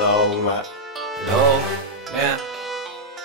ឡូម៉ាក់ឡូណែ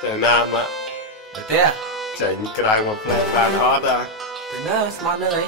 ទៅណាម៉ាក់ទៅទេចេញក្រៅមកផ្លែបានអត់អាទៅណាស្មាននៅអី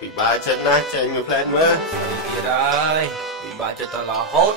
ពិបាកចិត្តណាស់ចេញមកផ្លែមើលទៀតហើយពិបាកចិត្តតរហូត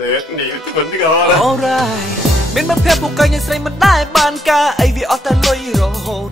លើកនេះធ្ងន់ធ្ងរ Alright មានមិត្តភក្តិពូកែញស្រីមិនដែរបានការអីវាអស់តែលុយរហូត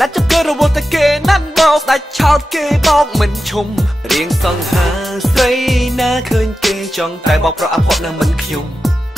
ណាត់ចាប់គេរវល់តែគេណាន់បោកដាច់ឆោតគេបោកមិនឈុំ រៀងសង្ហាស្រីណាឃើញគេចង់តែបោកប្រអភ័ព្វណាមិនខ្ញុំ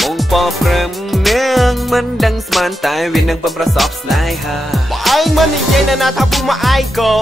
មកពព្រមនាងមិនដឹងស្មានតែវានឹងបំប្រសពស្នេហាបើឯងមិននិយាយនៅណាថាពូមកឯងក៏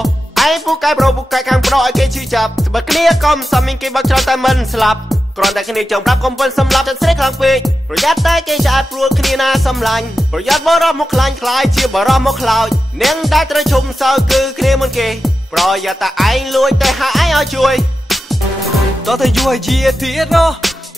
ឯងពូកែប្រុសពូកែខាងប្រុសឲ្យគេឈឺចាប់បើគ្នាកុំសមមានគេបោកច្រើនតែមិនស្លាប់គ្រាន់តែគ្នាចង់ប្រាប់កុំវិនសម្លាប់ចិត្តស្រីខ្លាំងពេកប្រយ័ត្នតែគេឆ្អាតព្រួតគ្នាណាសម្លាញ់ប្រយ័ត្នបរោះមកខ្លាញ់ខ្លាយជាបរោះមកខ្លោចនាងដែលត្រូវជុំសើគឺគ្នាមុនគេ ប្រយ័ត្នតែឯងលួចតែហាឯងឲ្យជួយតោះតែយូរឲ្យជាទៀតណោះ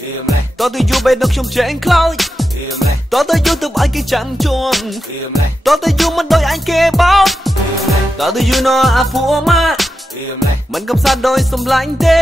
អៀមលេះតោះតែយូរពេលដល់ខ្ញុំចែងខ្លោចអៀមលេះតោះតែយូរទៅឲ្យគេចាំជួនអៀមលេះតោះតែយូរមិនដូចអញគេបោកតោះតែយូរណោះអាពូអម៉ាអៀមលេះមិនកំសាន្តដោយសម្លាញ់ទេ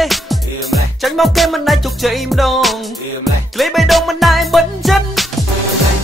អៀមលេះចាញ់មកគេមិនដែលជោគជ័យម្ដងអៀមលេះក្លេបេះដូងមិនដែលបិទចិន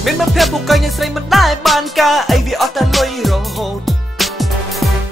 មានមិត្តភក្តិពូកែញស្រីមិនដែលបានការអីវាអស់តែលុយរហូត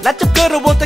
ណាត់ចាប់គេរវល់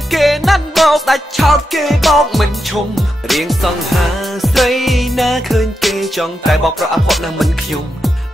តែគេណាន់បោកដាច់ឆោតគេបោកមិនឈុំរៀងសង្ហាស្រីណាឃើញគេចង់តែបោកប្រអភ័ព្វណាមិនខ្ញុំ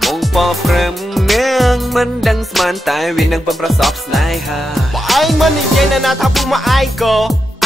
មកពព្រមនាងមិនដឹងស្មានតែវានឹងបំប្រសពស្នេហាបើឯងមិននិយាយនៅណាថាពូមកឯងក៏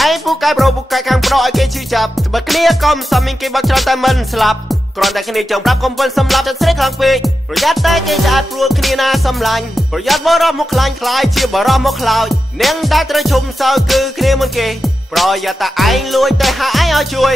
ឯងពូកែប្រុសពូកែខាងប្រុសឲ្យគេឈឺចាប់បើគ្នាកុំសមមានគេបោកច្រើនតែមិនស្លាប់ គ្រាន់តែគ្នាចង់ប្រាប់កុំវិនសម្លាប់ចិត្តស្រីខ្លាំងពេកប្រយ័ត្នតែគេឆ្អាតព្រួតគ្នាណាសម្លាញ់ប្រយ័ត្នបរោះមកខ្លាញ់ខ្លាយជាបរោះមកខ្លោចនាងដែលត្រូវជុំសើគឺគ្នាមុនគេ ប្រយ័ត្នតែឯងលួចតែហាឯងឲ្យជួយ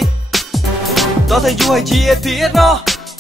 តោះតែយូរឲ្យជាទៀតណោះ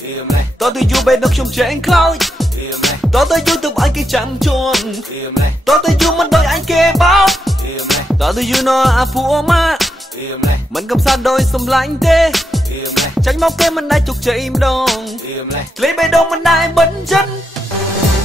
អៀមលេះតោះតែយូរពេលដល់ខ្ញុំចែងខ្លោចអៀមលេះតោះតែយូរទៅឲ្យគេចាំជួនអៀមលេះតោះតែយូរមិនដូចអញគេបោកអៀមលេះតើទៅយូរណោះអាពូអម៉ាអៀមលេះមិនកំសាន្តដោយសម្លាញ់ទេអៀមលេះ ចាញ់មកគេមិនដែលជោគជ័យម្ដងអៀមលេះក្លេបេះដូងមិនដែលបិទចិន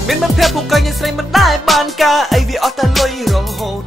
មានមិត្តភក្តិពូកែញស្រីមិនដែលបានការអីវាអស់តែលុយរហូត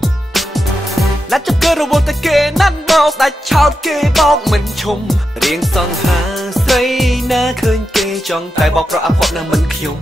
ណាត់ចាប់គេរវល់តែគេណាន់បោកដាច់ឆោតគេបោកមិនឈុំរៀងសង្ហាស្រីណាឃើញគេចង់តែបោកប្រអភ័ព្វណាមិនខ្ញុំ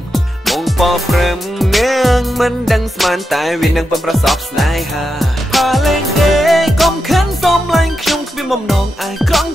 មកពព្រមនាងមិនដឹងស្មានតែវានឹងបំប្រសពស្នេហាផាលេងទេកុំខឹងសុំលែងខ្ញុំគ្មានបំណងអាយក្រង់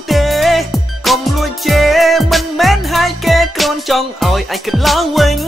ង់ឲ្យអាយគិតឡើងវិញ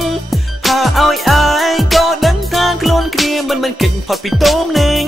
ថាឲ្យអាយក៏ដឹងថាខ្លួនគ្នាមិនមិនកិច្ចផុតពីតោមនឹង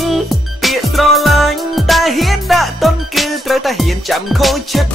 ពាក្យស្រឡាញ់តែហ៊ានដាក់តុនគឺត្រូវតែហ៊ានចាំខូចចិត្ត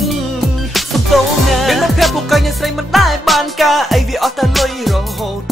សំទោណាមានមិត្តភក្តិពូកែញស្រីមិនដែលបានការអីវាអស់តែលុយរហូត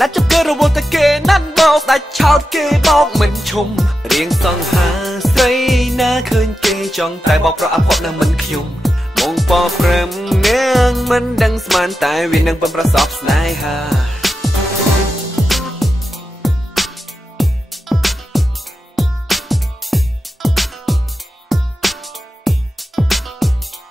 ណាត់ចាប់គេរវល់តែគេណាន់បោកដាច់ឆោតគេបោកមិនឈុំរៀងសង្ហាស្រីណាឃើញគេចង់តែបោកប្រអភ័ព្វណាមិនខ្ញុំមកពព្រមនាង មិនដឹងស្មានតែវានឹងបំប្រសពស្នេហា